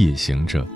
夜行者，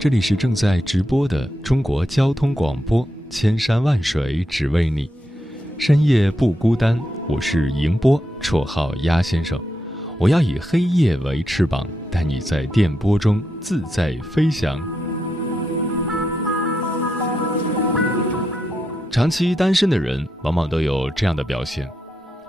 这里是正在直播的中国交通广播。千山万水只为你，深夜不孤单。我是迎波，绰号鸭先生。我要以黑夜为翅膀，带你在电波中自在飞翔。长期单身的人往往都有这样的表现：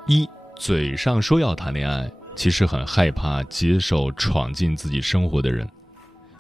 一，嘴上说要谈恋爱，其实很害怕接受闯进自己生活的人。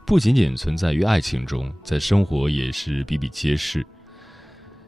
不仅仅存在于爱情中，在生活也是比比皆是。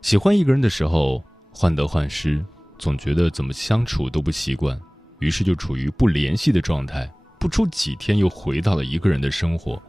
喜欢一个人的时候，患得患失，总觉得怎么相处都不习惯，于是就处于不联系的状态。不出几天，又回到了一个人的生活。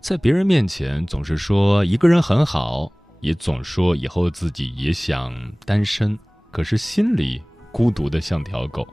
在别人面前总是说一个人很好，也总说以后自己也想单身，可是心里孤独的像条狗。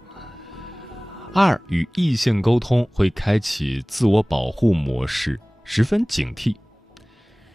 二与异性沟通会开启自我保护模式，十分警惕。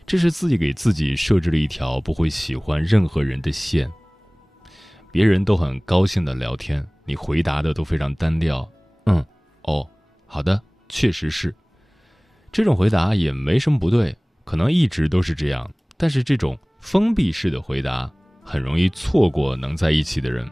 这是自己给自己设置了一条不会喜欢任何人的线。别人都很高兴的聊天，你回答的都非常单调。嗯，哦，好的，确实是。这种回答也没什么不对，可能一直都是这样。但是这种封闭式的回答，很容易错过能在一起的人。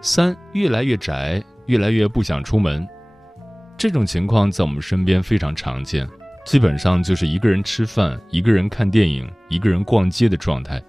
三，越来越宅，越来越不想出门。这种情况在我们身边非常常见。基本上就是一个人吃饭、一个人看电影、一个人逛街的状态。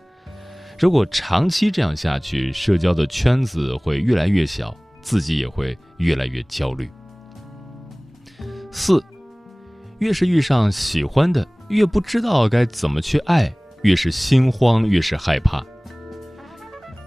如果长期这样下去，社交的圈子会越来越小，自己也会越来越焦虑。四，越是遇上喜欢的，越不知道该怎么去爱，越是心慌，越是害怕。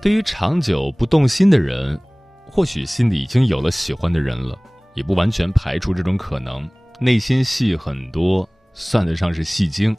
对于长久不动心的人，或许心里已经有了喜欢的人了，也不完全排除这种可能。内心戏很多，算得上是戏精。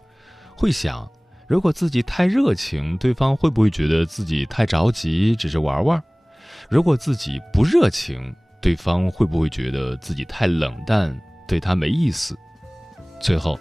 会想，如果自己太热情，对方会不会觉得自己太着急，只是玩玩？如果自己不热情，对方会不会觉得自己太冷淡，对他没意思？最后，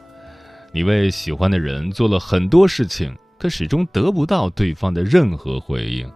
你为喜欢的人做了很多事情，可始终得不到对方的任何回应，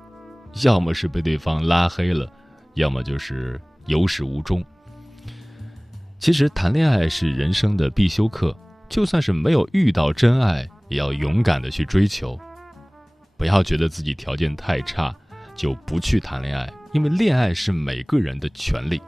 要么是被对方拉黑了，要么就是有始无终。其实谈恋爱是人生的必修课，就算是没有遇到真爱，也要勇敢的去追求。不要觉得自己条件太差，就不去谈恋爱，因为恋爱是每个人的权利。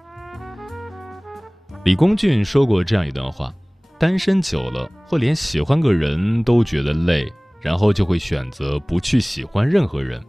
李光俊说过这样一段话：单身久了，会连喜欢个人都觉得累，然后就会选择不去喜欢任何人。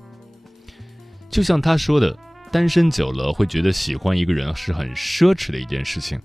就像他说的，单身久了会觉得喜欢一个人是很奢侈的一件事情。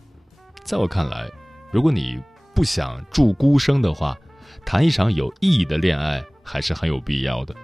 在我看来，如果你不想住孤生的话，谈一场有意义的恋爱还是很有必要的。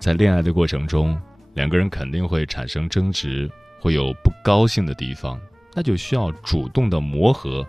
在恋爱的过程中，两个人肯定会产生争执，会有不高兴的地方，那就需要主动的磨合，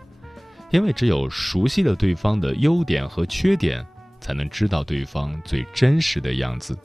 因为只有熟悉了对方的优点和缺点，才能知道对方最真实的样子。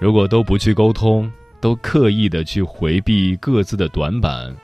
如果都不去沟通，都刻意的去回避各自的短板。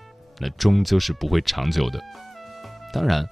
那终究是不会长久的。当然，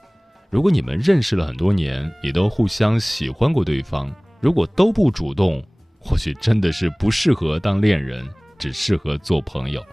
如果你们认识了很多年，也都互相喜欢过对方，如果都不主动，或许真的是不适合当恋人，只适合做朋友。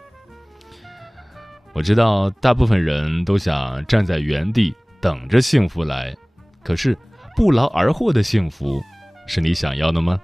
我知道大部分人都想站在原地等着幸福来，可是不劳而获的幸福，是你想要的吗？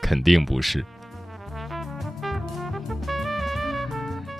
肯定不是。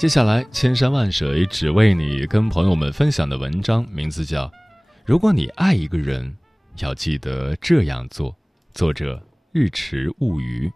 接下来，千山万水只为你，跟朋友们分享的文章名字叫《如果你爱一个人，要记得这样做》，作者日迟物语。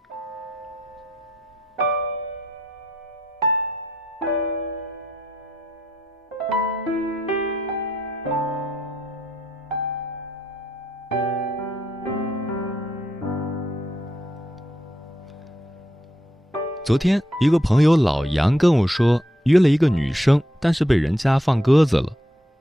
昨天，一个朋友老杨跟我说，约了一个女生，但是被人家放鸽子了。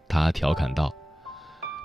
他调侃道：“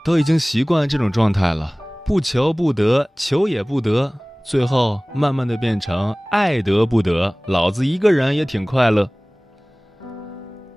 都已经习惯这种状态了，不求不得，求也不得，最后慢慢的变成爱得不得，老子一个人也挺快乐。”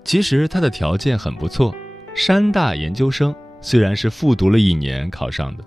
其实他的条件很不错，山大研究生，虽然是复读了一年考上的，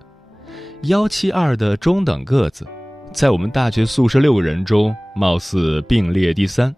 幺七二的中等个子，在我们大学宿舍六个人中，貌似并列第三，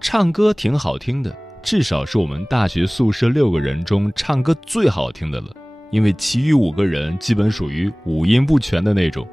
唱歌挺好听的，至少是我们大学宿舍六个人中唱歌最好听的了，因为其余五个人基本属于五音不全的那种。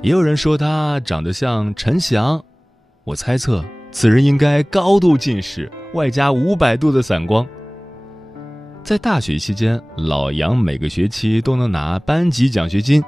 也有人说他长得像陈翔，我猜测。此人应该高度近视，外加五百度的散光。在大学期间，老杨每个学期都能拿班级奖学金，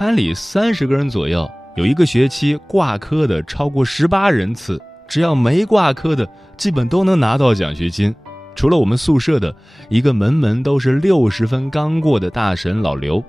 班里三十个人左右，有一个学期挂科的超过十八人次，只要没挂科的，基本都能拿到奖学金。除了我们宿舍的一个门门都是六十分刚过的大神老刘。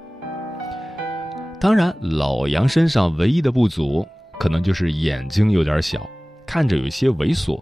当然，老杨身上唯一的不足，可能就是眼睛有点小。看着有些猥琐，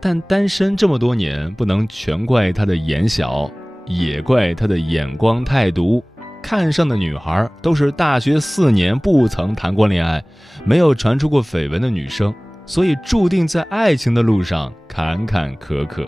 但单身这么多年，不能全怪他的眼小，也怪他的眼光太毒。看上的女孩都是大学四年不曾谈过恋爱，没有传出过绯闻的女生，所以注定在爱情的路上坎坎坷坷。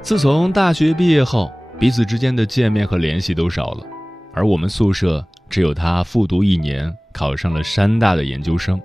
自从大学毕业后，彼此之间的见面和联系都少了，而我们宿舍只有他复读一年。考上了山大的研究生，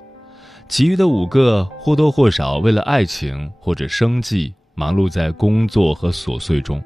其余的五个或多或少为了爱情或者生计忙碌在工作和琐碎中。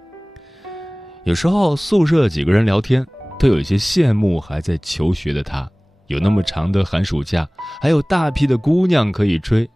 有时候宿舍几个人聊天，都有些羡慕还在求学的他，有那么长的寒暑假，还有大批的姑娘可以追。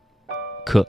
可，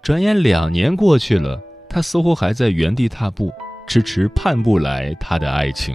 转眼两年过去了，他似乎还在原地踏步，迟迟盼不来他的爱情。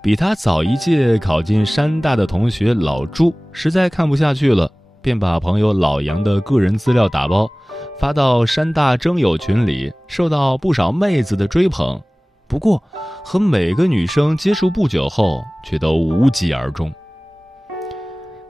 比他早一届考进山大的同学老朱实在看不下去了，便把朋友老杨的个人资料打包，发到山大征友群里，受到不少妹子的追捧。不过，和每个女生接触不久后，却都无疾而终。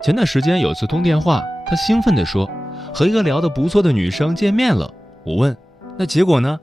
前段时间有次通电话，他兴奋地说：“和一个聊得不错的女生见面了。”我问：“那结果呢？”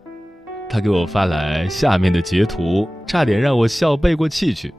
他给我发来下面的截图，差点让我笑背过气去。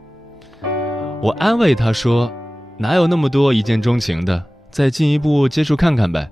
我安慰他说：“哪有那么多一见钟情的？再进一步接触看看呗。”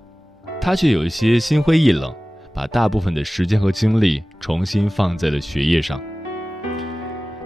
他却有一些心灰意冷，把大部分的时间和精力重新放在了学业上。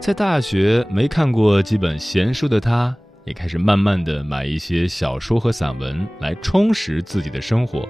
在大学没看过几本闲书的他，也开始慢慢的买一些小说和散文来充实自己的生活。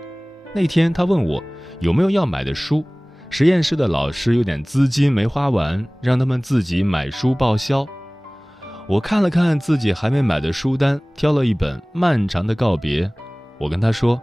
那天他问我有没有要买的书，实验室的老师有点资金没花完，让他们自己买书报销。我看了看自己还没买的书单，挑了一本《漫长的告别》。我跟他说：“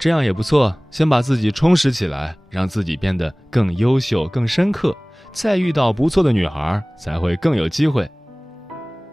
这样也不错，先把自己充实起来，让自己变得更优秀、更深刻，再遇到不错的女孩才会更有机会。”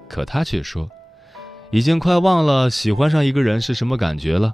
可他却说：“已经快忘了喜欢上一个人是什么感觉了。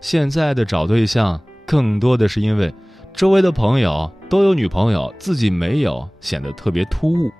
现在的找对象更多的是因为周围的朋友都有女朋友，自己没有，显得特别突兀。”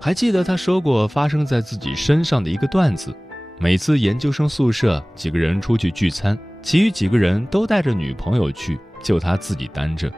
还记得他说过发生在自己身上的一个段子：每次研究生宿舍几个人出去聚餐，其余几个人都带着女朋友去，就他自己单着。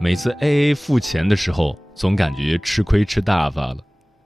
每次 A A 付钱的时候，总感觉吃亏吃大发了。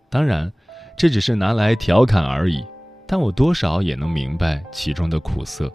当然，这只是拿来调侃而已，但我多少也能明白其中的苦涩。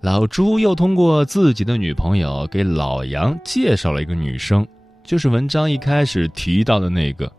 老朱又通过自己的女朋友给老杨介绍了一个女生，就是文章一开始提到的那个。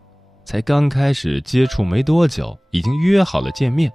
才刚开始接触没多久，已经约好了见面，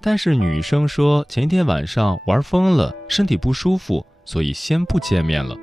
但是女生说前一天晚上玩疯了，身体不舒服，所以先不见面了。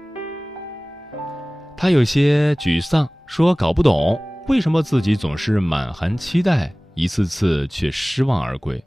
他有些沮丧，说搞不懂为什么自己总是满含期待，一次次却失望而归。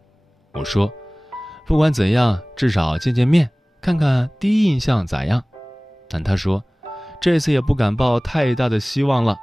我说，不管怎样，至少见见面，看看第一印象咋样。但他说，这次也不敢抱太大的希望了。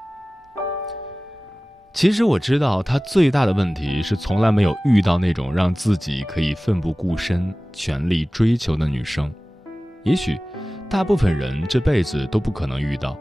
其实我知道，他最大的问题是从来没有遇到那种让自己可以奋不顾身、全力追求的女生。也许，大部分人这辈子都不可能遇到。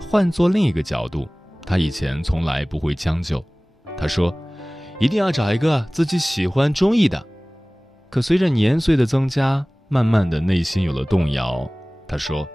换做另一个角度，他以前从来不会将就。他说：“一定要找一个自己喜欢、中意的，可随着年岁的增加，慢慢的内心有了动摇。他说：“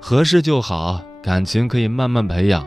合适就好，感情可以慢慢培养。”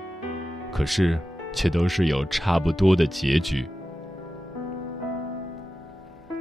可是，却都是有差不多的结局。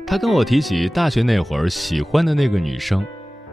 他跟我提起大学那会儿喜欢的那个女生，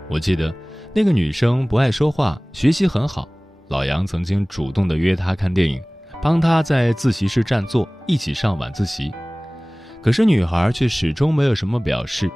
我记得那个女生不爱说话，学习很好。老杨曾经主动的约她看电影，帮她在自习室占座，一起上晚自习。可是女孩却始终没有什么表示。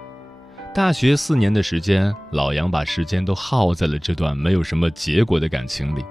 大学四年的时间，老杨把时间都耗在了这段没有什么结果的感情里，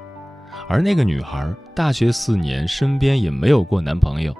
而那个女孩大学四年身边也没有过男朋友。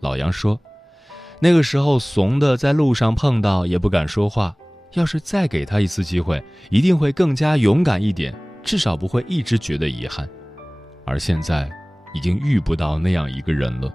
老杨说，那个时候怂的在路上碰到也不敢说话，要是再给她一次机会，一定会更加勇敢一点，至少不会一直觉得遗憾。而现在，已经遇不到那样一个人了。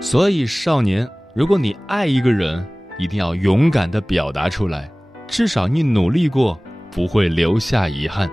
所以，少年，如果你爱一个人，一定要勇敢的表达出来，至少你努力过，不会留下遗憾。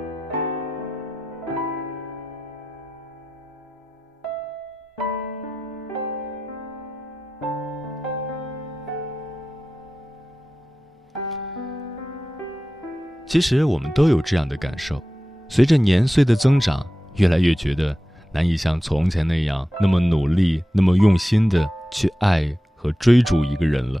其实，我们都有这样的感受，随着年岁的增长，越来越觉得。难以像从前那样那么努力、那么用心的去爱和追逐一个人了。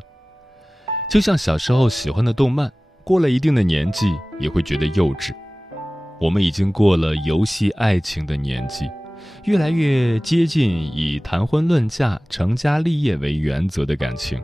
就像小时候喜欢的动漫，过了一定的年纪也会觉得幼稚。我们已经过了游戏爱情的年纪，越来越接近以谈婚论嫁、成家立业为原则的感情。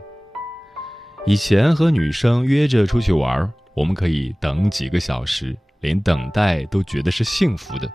以前和女生约着出去玩，我们可以等几个小时，连等待都觉得是幸福的。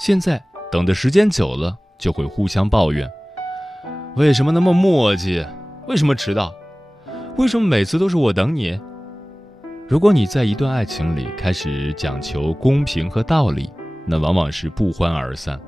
现在。等的时间久了，就会互相抱怨：为什么那么磨叽？为什么迟到？为什么每次都是我等你？如果你在一段爱情里开始讲求公平和道理，那往往是不欢而散。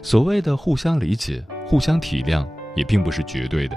所谓的互相理解、互相体谅，也并不是绝对的。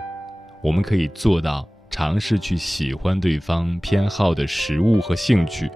我们可以做到尝试去喜欢对方偏好的食物和兴趣，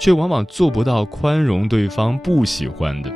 却往往做不到宽容对方不喜欢的。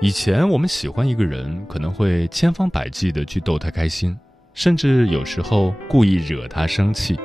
以前我们喜欢一个人，可能会千方百计的去逗他开心，甚至有时候故意惹他生气。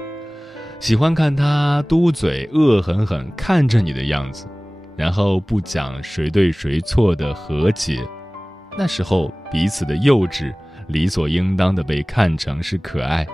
喜欢看他嘟嘴、恶狠狠看着你的样子，然后不讲谁对谁错的和解。那时候彼此的幼稚，理所应当的被看成是可爱。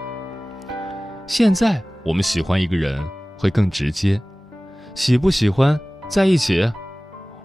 现在我们喜欢一个人会更直接，喜不喜欢在一起。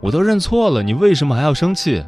我都认错了，你为什么还要生气？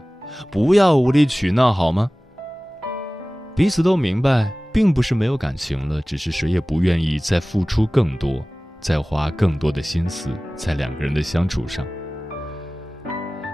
不要无理取闹好吗？彼此都明白，并不是没有感情了，只是谁也不愿意再付出更多，再花更多的心思在两个人的相处上。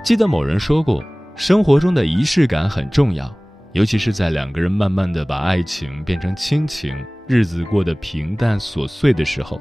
记得某人说过，生活中的仪式感很重要，尤其是在两个人慢慢的把爱情变成亲情，日子过得平淡琐碎的时候。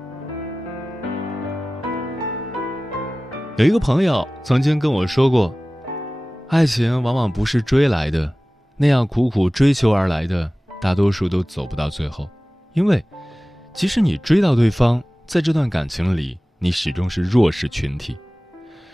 有一个朋友曾经跟我说过，爱情往往不是追来的，那样苦苦追求而来的，大多数都走不到最后。因为，即使你追到对方，在这段感情里，你始终是弱势群体。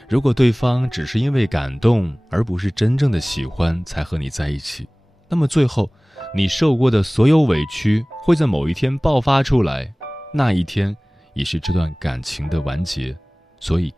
如果对方只是因为感动，而不是真正的喜欢才和你在一起，那么最后，你受过的所有委屈会在某一天爆发出来，那一天，也是这段感情的完结。所以。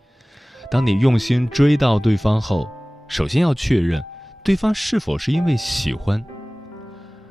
当你用心追到对方后，首先要确认对方是否是因为喜欢。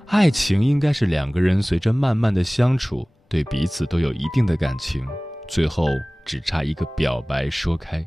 爱情应该是两个人随着慢慢的相处，对彼此都有一定的感情，最后只差一个表白说开。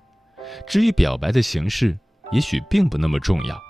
至于表白的形式，也许并不那么重要。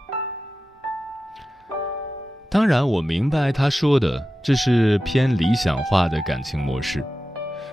当然，我明白他说的这是偏理想化的感情模式。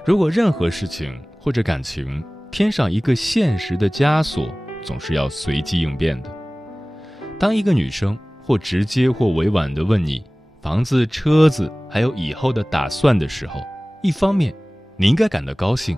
如果任何事情或者感情，添上一个现实的枷锁，总是要随机应变的。当一个女生或直接或委婉地问你房子、车子还有以后的打算的时候，一方面你应该感到高兴，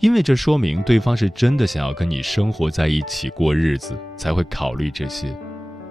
因为这说明对方是真的想要跟你生活在一起过日子，才会考虑这些；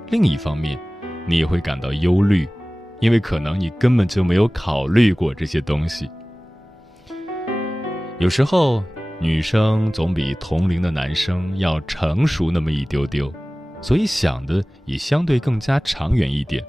另一方面，你也会感到忧虑，因为可能你根本就没有考虑过这些东西。有时候。女生总比同龄的男生要成熟那么一丢丢，所以想的也相对更加长远一点。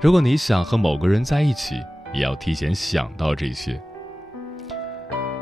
如果你想和某个人在一起，也要提前想到这些。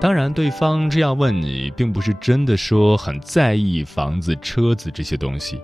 当然，对方这样问你，并不是真的说很在意房子、车子这些东西，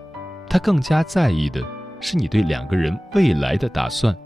他更加在意的是你对两个人未来的打算。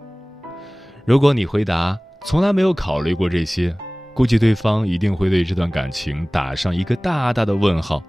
如果你回答从来没有考虑过这些，估计对方一定会对这段感情打上一个大大的问号，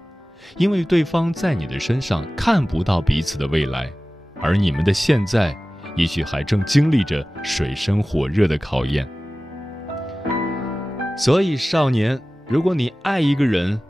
因为对方在你的身上看不到彼此的未来，而你们的现在，也许还正经历着水深火热的考验。所以，少年，如果你爱一个人，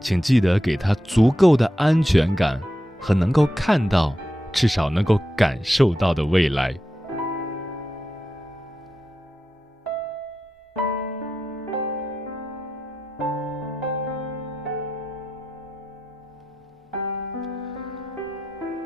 请记得给他足够的安全感和能够看到，至少能够感受到的未来。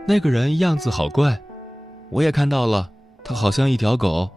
那个人样子好怪，我也看到了，他好像一条狗。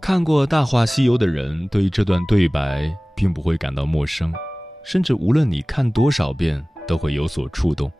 看过《大话西游》的人，对这段对白并不会感到陌生，甚至无论你看多少遍，都会有所触动。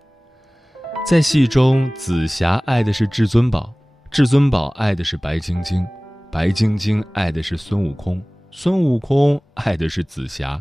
在戏中，紫霞爱的是至尊宝，至尊宝爱的是白晶晶，白晶晶爱的是孙悟空，孙悟空爱的是紫霞。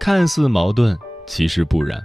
看似矛盾，其实不然。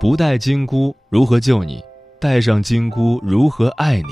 不带金箍如何救你？带上金箍如何爱你？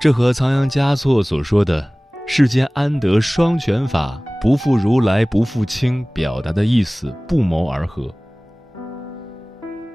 这和仓央嘉措所说的。世间安得双全法？不负如来不负卿，表达的意思不谋而合。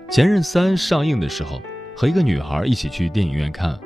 前任三上映的时候，和一个女孩一起去电影院看，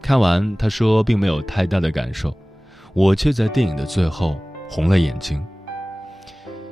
看完她说并没有太大的感受，我却在电影的最后红了眼睛。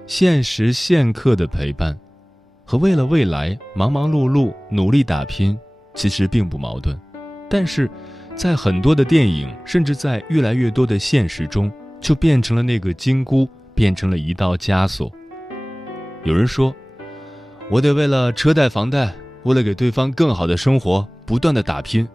现时现刻的陪伴，和为了未来忙忙碌碌努力打拼，其实并不矛盾，但是。在很多的电影，甚至在越来越多的现实中，就变成了那个金箍，变成了一道枷锁。有人说：“我得为了车贷、房贷，为了给对方更好的生活，不断的打拼，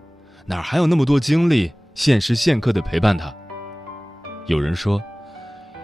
哪还有那么多精力，现时现刻的陪伴他？”有人说：“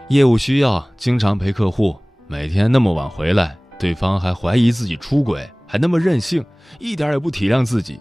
业务需要，经常陪客户，每天那么晚回来，对方还怀疑自己出轨，还那么任性，一点也不体谅自己。”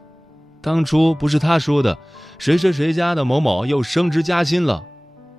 当初不是他说的，谁谁谁家的某某又升职加薪了，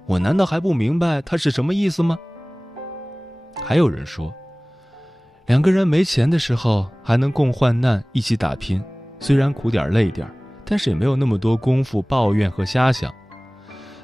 我难道还不明白他是什么意思吗？还有人说，两个人没钱的时候还能共患难，一起打拼，虽然苦点累点但是也没有那么多功夫抱怨和瞎想。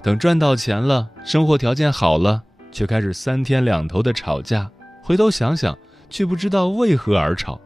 等赚到钱了，生活条件好了，却开始三天两头的吵架，回头想想，却不知道为何而吵。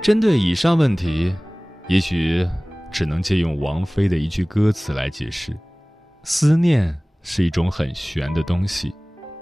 针对以上问题，也许只能借用王菲的一句歌词来解释：思念是一种很玄的东西。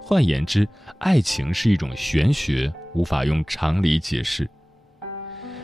换言之，爱情是一种玄学，无法用常理解释。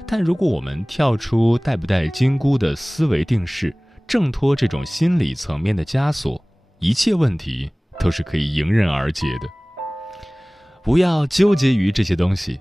但如果我们跳出带不带金箍的思维定式，挣脱这种心理层面的枷锁，一切问题都是可以迎刃而解的。不要纠结于这些东西。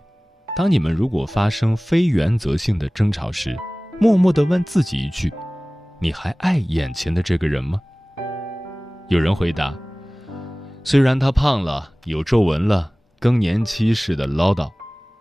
当你们如果发生非原则性的争吵时，默默地问自己一句：“你还爱眼前的这个人吗？”有人回答：“虽然他胖了，有皱纹了，更年期似的唠叨，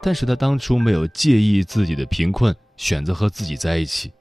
但是他当初没有介意自己的贫困，选择和自己在一起，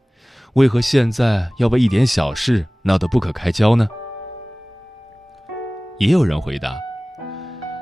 为何现在要为一点小事闹得不可开交呢？”也有人回答：“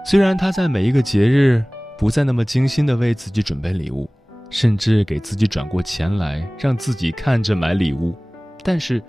虽然他在每一个节日。”不再那么精心的为自己准备礼物，甚至给自己转过钱来让自己看着买礼物。但是，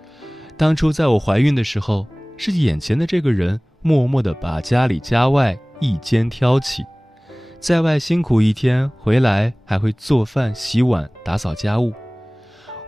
当初在我怀孕的时候，是眼前的这个人默默的把家里家外一肩挑起，在外辛苦一天回来还会做饭、洗碗、打扫家务。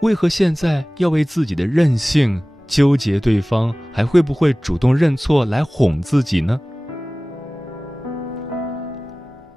为何现在要为自己的任性纠结对方还会不会主动认错来哄自己呢？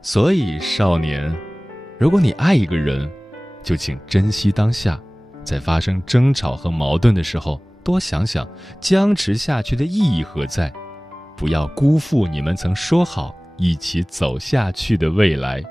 所以，少年，如果你爱一个人，就请珍惜当下，在发生争吵和矛盾的时候，多想想僵持下去的意义何在，不要辜负你们曾说好一起走下去的未来。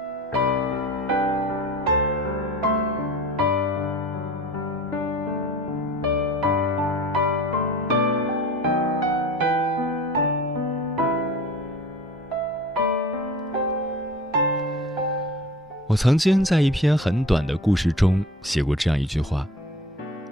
我曾经在一篇很短的故事中写过这样一句话：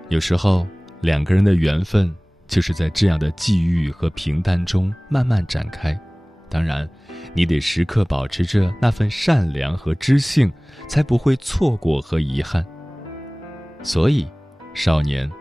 有时候，两个人的缘分就是在这样的际遇和平淡中慢慢展开。当然，你得时刻保持着那份善良和知性，才不会错过和遗憾。所以，少年，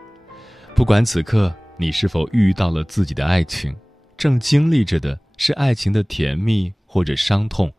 不管此刻你是否遇到了自己的爱情，正经历着的是爱情的甜蜜或者伤痛，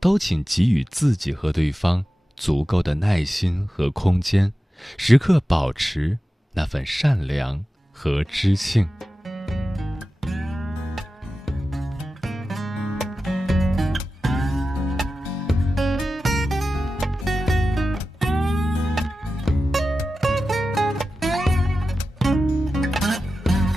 都请给予自己和对方足够的耐心和空间。时刻保持那份善良和知性。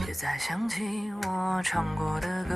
别再想起我唱过的歌，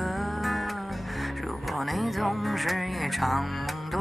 如果你总是夜长梦多，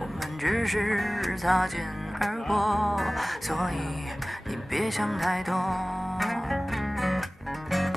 我们只是擦肩。而过，所以你别想太多。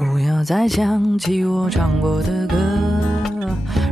不要再想起我唱过的歌。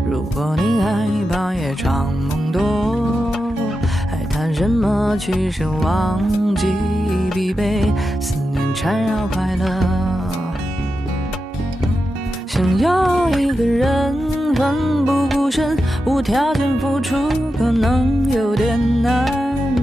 如果你害怕夜长梦多，还谈什么去奢忘记疲惫，思念缠绕快乐。想要一个人奋不顾身，无条件付出，可能有点难。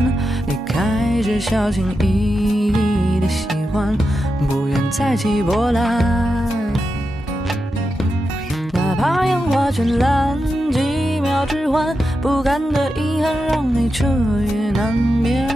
你开始小心翼翼，再起波澜。哪怕烟花绚烂，几秒之欢，不甘的遗憾让你彻夜难眠。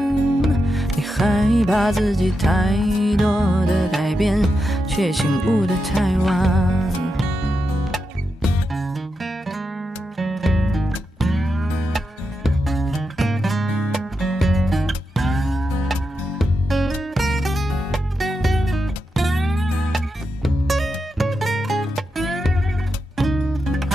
你害怕自己太多的改变，却醒悟的太晚。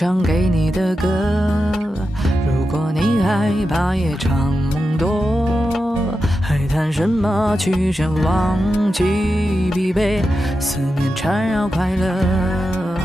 唱给你的歌，如果你害怕夜长梦多，还谈什么去想忘记疲惫，思念缠绕快乐。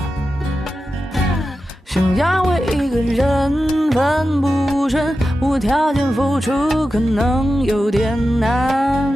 想要为一个人奋不顾身，无条件付出，可能有点难。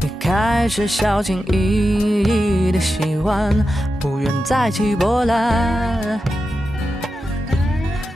你开始小心翼翼的喜欢，不愿再起波澜。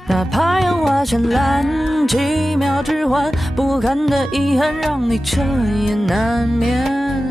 哪怕烟花绚烂，几秒之欢，不堪的遗憾让你彻夜难眠。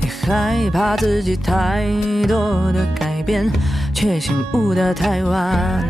你害怕自己太多的改变，却醒悟的太晚。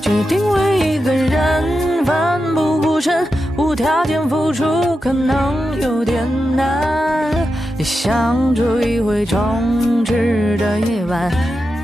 决定为一个人奋不顾身。无条件付出可能有点难，你想住一回充斥的夜晚，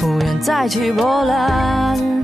不愿再起波澜。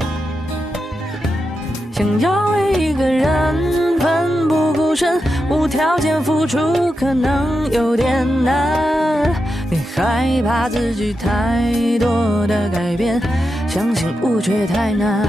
想要为一个人奋不顾身，无条件付出可能有点难，你害怕自己太多的改变，相信悟却太难。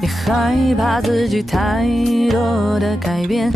你害怕自己太多的改变，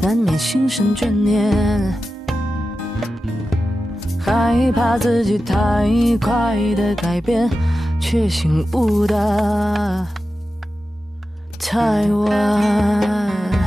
难免心生眷恋；害怕自己太快的改变，却醒悟的太晚。